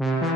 you